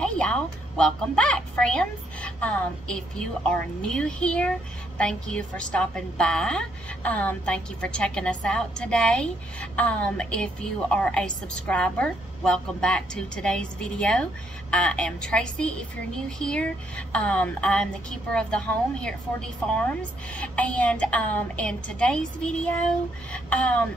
Hey y'all, welcome back friends. Um, if you are new here, thank you for stopping by. Um, thank you for checking us out today. Um, if you are a subscriber, welcome back to today's video. I am Tracy if you're new here. Um, I'm the keeper of the home here at 4D Farms and um, in today's video um,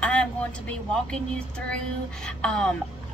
I'm going to be walking you through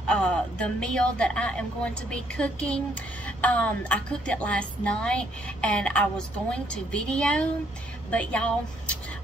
uh, the meal that I am going to be cooking. Um, I cooked it last night and I was going to video, but y'all,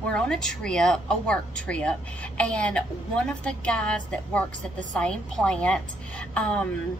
we're on a trip, a work trip, and one of the guys that works at the same plant, um,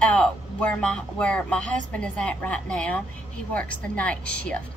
uh, where my where my husband is at right now, he works the night shift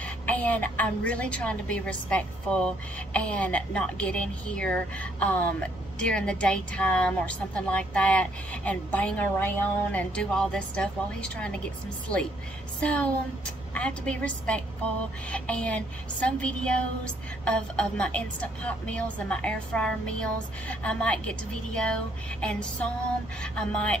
and I'm really trying to be respectful and not get in here um, during the daytime or something like that and bang around and do all this stuff while he's trying to get some sleep. So I have to be respectful and some videos of, of my Instant Pot meals and my air fryer meals I might get to video and some I might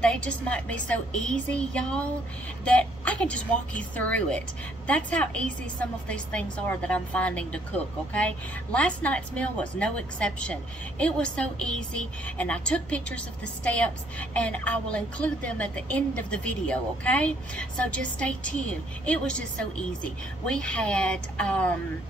they just might be so easy y'all that I can just walk you through it. That's how easy some of these things are that I'm finding to cook okay? Last night's meal was no exception. It was so easy and I took pictures of the steps and I will include them at the end of the video okay? So just stay tuned. It was just so easy. We had um,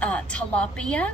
uh, tilapia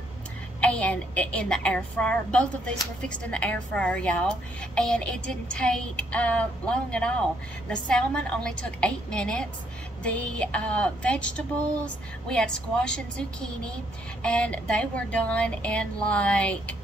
and in the air fryer. Both of these were fixed in the air fryer, y'all. And it didn't take uh, long at all. The salmon only took eight minutes. The uh, vegetables, we had squash and zucchini, and they were done in like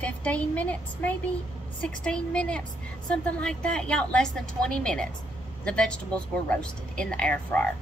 15 minutes, maybe 16 minutes, something like that. Y'all, less than 20 minutes the vegetables were roasted in the air fryer.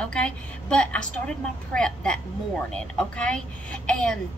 Okay, but I started my prep that morning. Okay, and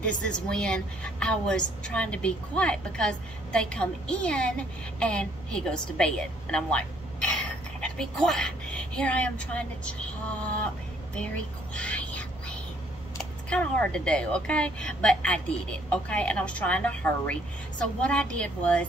this is when I was trying to be quiet because they come in and he goes to bed, and I'm like, I gotta be quiet. Here I am trying to chop very quietly. It's kind of hard to do, okay? But I did it, okay? And I was trying to hurry. So what I did was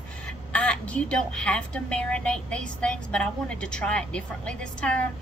I, you don't have to marinate these things, but I wanted to try it differently this time.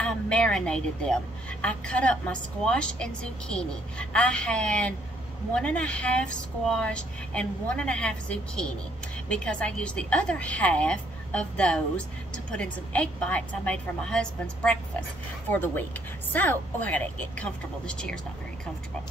I marinated them. I cut up my squash and zucchini. I had one and a half squash and one and a half zucchini because I used the other half of those to put in some egg bites I made for my husband's breakfast for the week. So, oh, I gotta get comfortable. This chair's not very comfortable.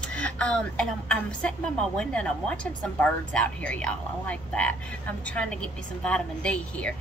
Um, and I'm, I'm sitting by my window and I'm watching some birds out here, y'all. I like that. I'm trying to get me some vitamin D here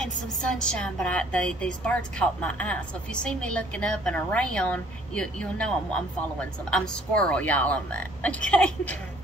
and some sunshine, but I, these birds caught my eye. So if you see me looking up and around, you, you'll know I'm, I'm following some. I'm squirrel, y'all, on that. Okay?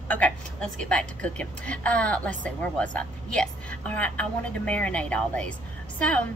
Okay, let's get back to cooking. Uh, let's see, where was I? Yes, all right, I wanted to marinate all these. So,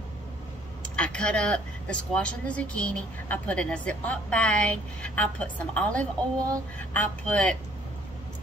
I cut up the squash and the zucchini. I put in a Ziploc bag. I put some olive oil. I put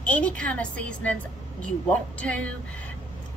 any kind of seasonings you want to.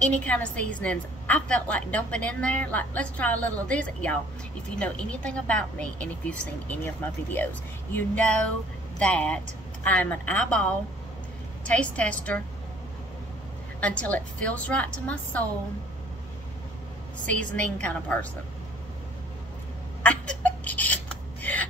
Any kind of seasonings I felt like dumping in there. Like, let's try a little of this. Y'all, if you know anything about me and if you've seen any of my videos, you know that I'm an eyeball taste tester until it feels right to my soul seasoning kind of person.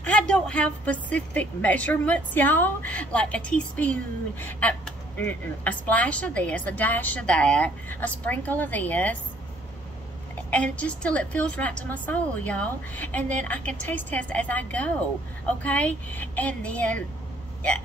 I don't have specific measurements, y'all. Like a teaspoon, a, a, splash of this, a dash of that, a sprinkle of this, and just till it feels right to my soul, y'all. And then I can taste test as I go, okay? And then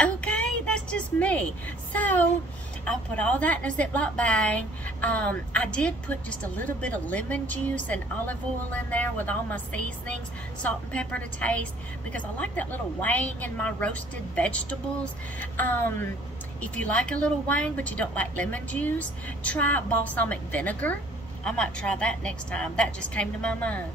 okay that's just me so I put all that in a Ziploc bag. Um, I did put just a little bit of lemon juice and olive oil in there with all my seasonings, salt and pepper to taste, because I like that little wang in my roasted vegetables. Um, if you like a little wang, but you don't like lemon juice, try balsamic vinegar. I might try that next time. That just came to my mind.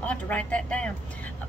I'll have to write that down.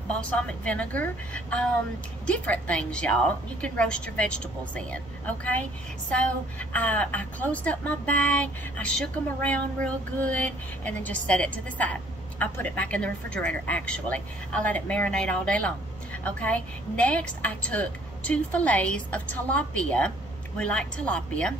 Balsamic vinegar, um, different things, y'all. You can roast your vegetables in, okay? So I, I closed up my bag, I shook them around real good, and then just set it to the side. I put it back in the refrigerator, actually. I let it marinate all day long, okay? Next, I took two fillets of tilapia. We like tilapia.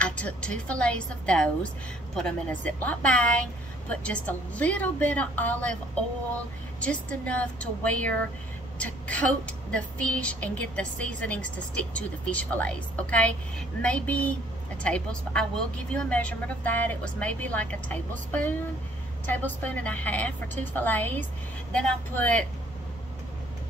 I took two fillets of those, put them in a Ziploc bag, put just a little bit of olive oil, just enough to where to coat the fish and get the seasonings to stick to the fish fillets, okay? Maybe a tablespoon, I will give you a measurement of that. It was maybe like a tablespoon, tablespoon and a half for two fillets. Then I put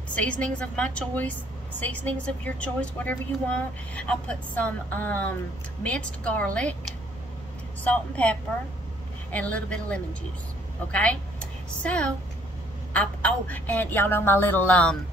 seasonings of my choice, seasonings of your choice, whatever you want. I put some um, minced garlic, salt and pepper, and a little bit of lemon juice, okay? So, I, oh, and y'all know my little um,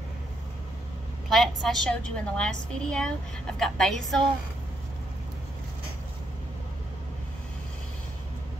plants I showed you in the last video? I've got basil.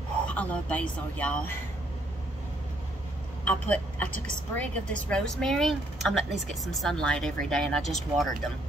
I love basil, y'all. I put, I took a sprig of this rosemary. I'm letting these get some sunlight every day and I just watered them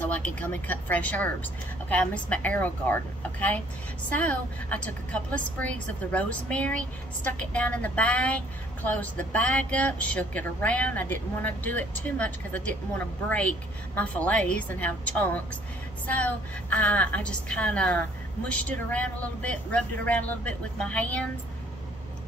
so I can come and cut fresh herbs. Okay, I miss my AeroGarden, okay? So, I took a couple of sprigs of the rosemary, stuck it down in the bag, closed the bag up, shook it around. I didn't want to do it too much because I didn't want to break my fillets and have chunks. So, I, I just kind of mushed it around a little bit, rubbed it around a little bit with my hands,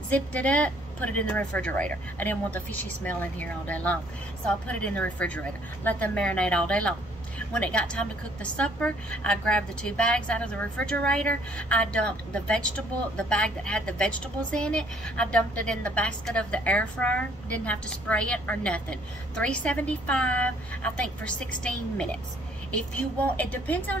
zipped it up, put it in the refrigerator. I didn't want the fishy smell in here all day long. So I put it in the refrigerator. Let them marinate all day long. When it got time to cook the supper, I grabbed the two bags out of the refrigerator. I dumped the vegetable, the bag that had the vegetables in it. I dumped it in the basket of the air fryer. Didn't have to spray it or nothing. 375, I think for 16 minutes. If you want, it depends on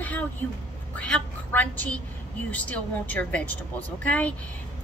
how you, how crunchy you still want your vegetables, okay?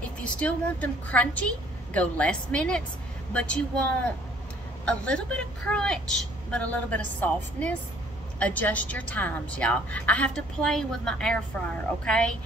If you still want them crunchy, go less minutes, but you want a little bit of crunch, but a little bit of softness, adjust your times, y'all. I have to play with my air fryer, okay,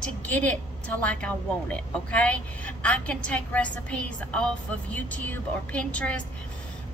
to get it to like I want it, okay? I can take recipes off of YouTube or Pinterest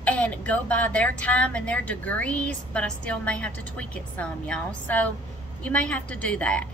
and go by their time and their degrees, but I still may have to tweak it some, y'all. So you may have to do that.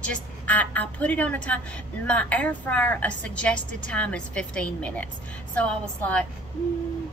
Just, I, I put it on a time. My air fryer, a suggested time is 15 minutes. So I was like, mm,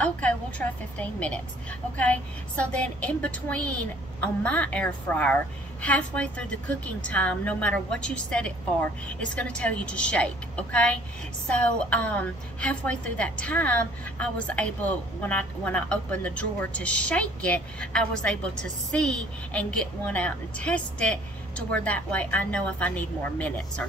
Okay, we'll try 15 minutes. Okay, so then in between on my air fryer, halfway through the cooking time, no matter what you set it for, it's going to tell you to shake, okay? So, um, halfway through that time, I was able, when I, when I opened the drawer to shake it, I was able to see and get one out and test it to where that way I know if I need more minutes or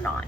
not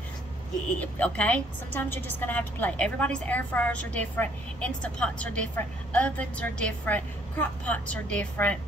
okay? Sometimes you're just gonna have to play. Everybody's air fryers are different instant pots are different ovens are different crock pots are different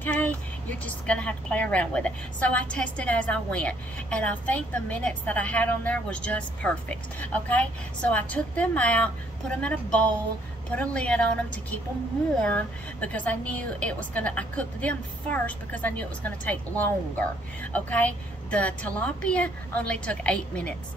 okay? You're just gonna have to play around with it. So I tested as I went and I think the minutes that I had on there was just perfect okay? So I took them out put them in a bowl put a lid on them to keep them warm because I knew it was gonna I cooked them first because I knew it was gonna take longer okay the tilapia only took eight minutes.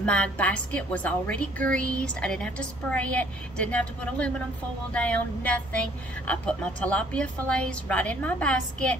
My basket was already greased. I didn't have to spray it. Didn't have to put aluminum foil down. Nothing. I put my tilapia fillets right in my basket.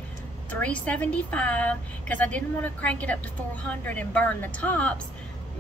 375 because I didn't want to crank it up to 400 and burn the tops.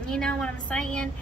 You know what I'm saying?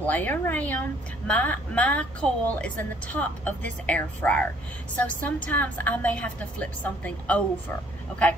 play around. My, my coil is in the top of this air fryer. So sometimes I may have to flip something over. Okay,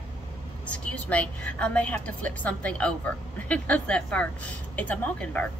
excuse me, I may have to flip something over. That's that bird. It's a mockingbird.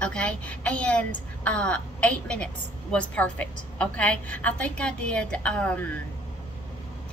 Okay, and uh, eight minutes was perfect. Okay, I think I did, um,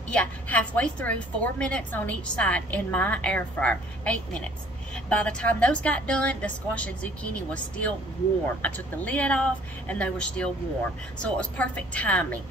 yeah, halfway through, four minutes on each side in my air fryer, eight minutes. By the time those got done, the squash and zucchini was still warm. I took the lid off and they were still warm. So it was perfect timing.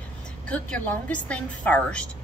Cook your longest thing first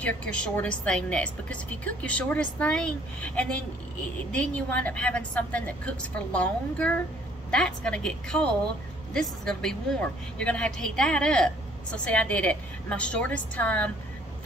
cook your shortest thing next because if you cook your shortest thing and then eh, then you wind up having something that cooks for longer that's going to get cold this is going to be warm you're going to have to heat that up so see I did it my shortest time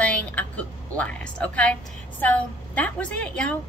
thing I cooked last okay so that was it y'all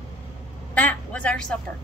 that was our supper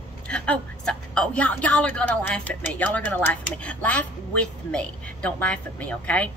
Oh, so oh y'all y'all are gonna laugh at me. Y'all are gonna laugh at me. Laugh with me. Don't laugh at me, okay?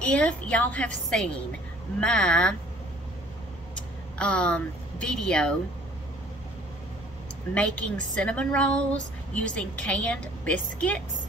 If y'all have seen my um, video making cinnamon rolls using canned biscuits.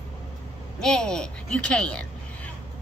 Yeah, you can.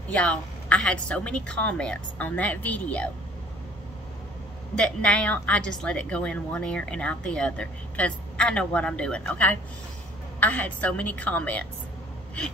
Y'all, I had so many comments on that video that now I just let it go in one ear and out the other because I know what I'm doing, okay? I had so many comments.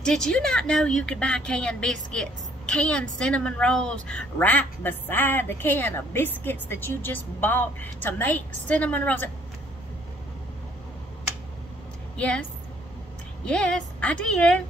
Did you not know you could buy canned biscuits, canned cinnamon rolls right beside the can of biscuits that you just bought to make cinnamon rolls? Yes. Yes, I did.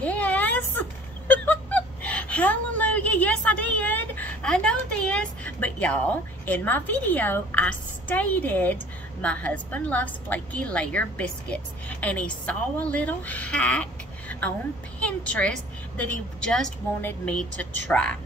Yes. Hallelujah. Yes, I did. I know this. But y'all, in my video, I stated my husband loves flaky layer biscuits. And he saw a little hack on Pinterest that he just wanted me to try.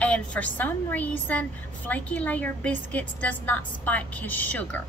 And for some reason, flaky layer biscuits does not spike his sugar.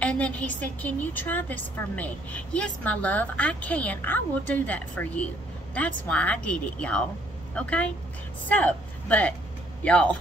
And then he said, can you try this for me? Yes, my love, I can. I will do that for you. That's why I did it, y'all. Okay? So, but y'all,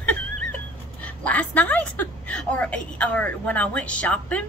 last night or or when I went shopping,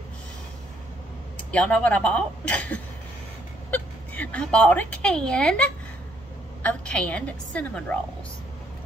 y'all know what I bought? I bought a can of canned cinnamon rolls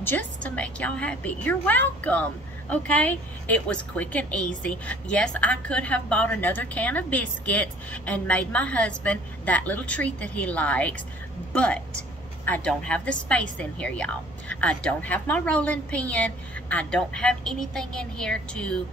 just to make y'all happy. You're welcome. Okay, it was quick and easy. Yes, I could have bought another can of biscuits and made my husband that little treat that he likes, but I don't have the space in here, y'all. I don't have my rolling pin. I don't have anything in here to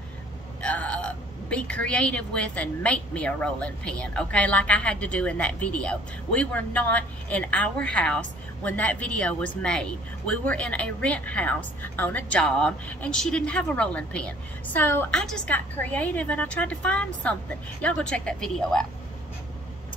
uh, be creative with and make me a rolling pin, okay, like I had to do in that video. We were not in our house when that video was made. We were in a rent house on a job and she didn't have a rolling pin. So I just got creative and I tried to find something. Y'all go check that video out.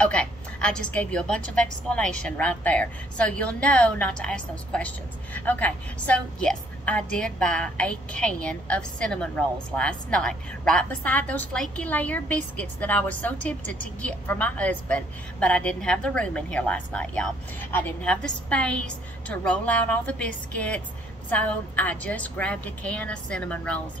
Okay, I just gave you a bunch of explanation right there. So you'll know not to ask those questions. Okay, so yes, I did buy a can of cinnamon rolls last night, right beside those flaky layer biscuits that I was so tempted to get for my husband, but I didn't have the room in here last night, y'all. I didn't have the space to roll out all the biscuits, so I just grabbed a can of cinnamon rolls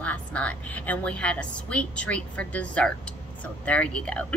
last night, and we had a sweet treat for dessert. So there you go.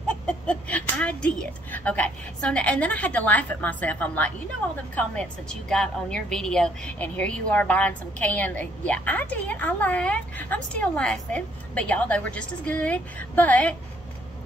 I did. Okay, so and then I had to laugh at myself. I'm like, you know all the comments that you got on your video, and here you are buying some canned. Uh, yeah, I did. I laughed. I'm still laughing. But y'all, they were just as good. But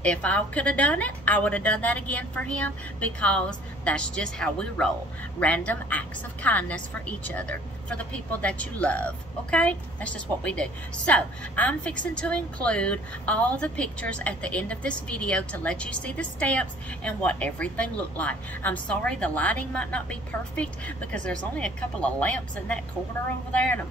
if I could have done it, I would have done that again for him because that's just how we roll. Random acts of kindness for each other, for the people that you love, okay? That's just what we do. So, I'm fixing to include all the pictures at the end of this video to let you see the steps and what everything looked like. I'm sorry the lighting might not be perfect because there's only a couple of lamps in that corner over there and I'm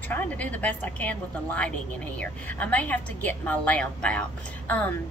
trying to do the best I can with the lighting in here. I may have to get my lamp out. Um,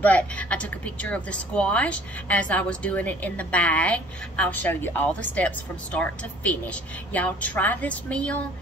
but I took a picture of the squash as I was doing it in the bag. I'll show you all the steps from start to finish. Y'all try this meal.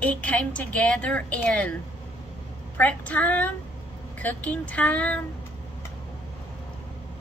It came together in prep time, cooking time,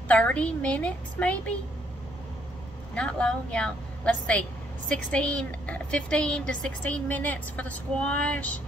30 minutes maybe. Not long, y'all. Let's see, 16, uh, 15 to 16 minutes for the squash.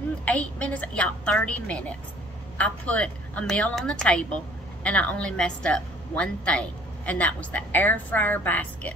Mm, eight minutes, y'all, 30 minutes. I put a meal on the table and I only messed up one thing, and that was the air fryer basket.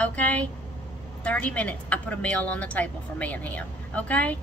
Okay? 30 minutes, I put a meal on the table for me and him. Okay?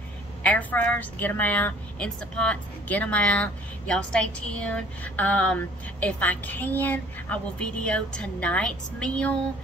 Air fryers, get them out. Instant Pots, get them out. Y'all stay tuned. Um, if I can, I will video tonight's meal.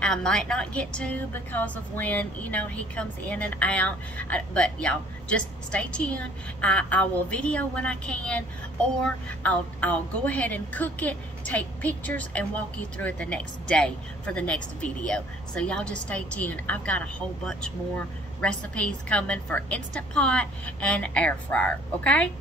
I might not get to because of when, you know, he comes in and out. I, but y'all, just stay tuned. I, I will video when I can, or I'll, I'll go ahead and cook it, take pictures, and walk you through it the next day for the next video. So y'all just stay tuned. I've got a whole bunch more recipes coming for Instant Pot and Air Fryer, okay?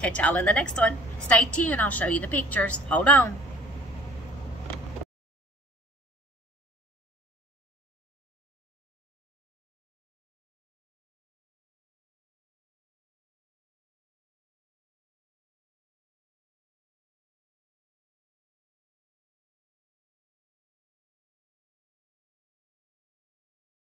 Catch y'all in the next one. Stay tuned. I'll show you the pictures. Hold on.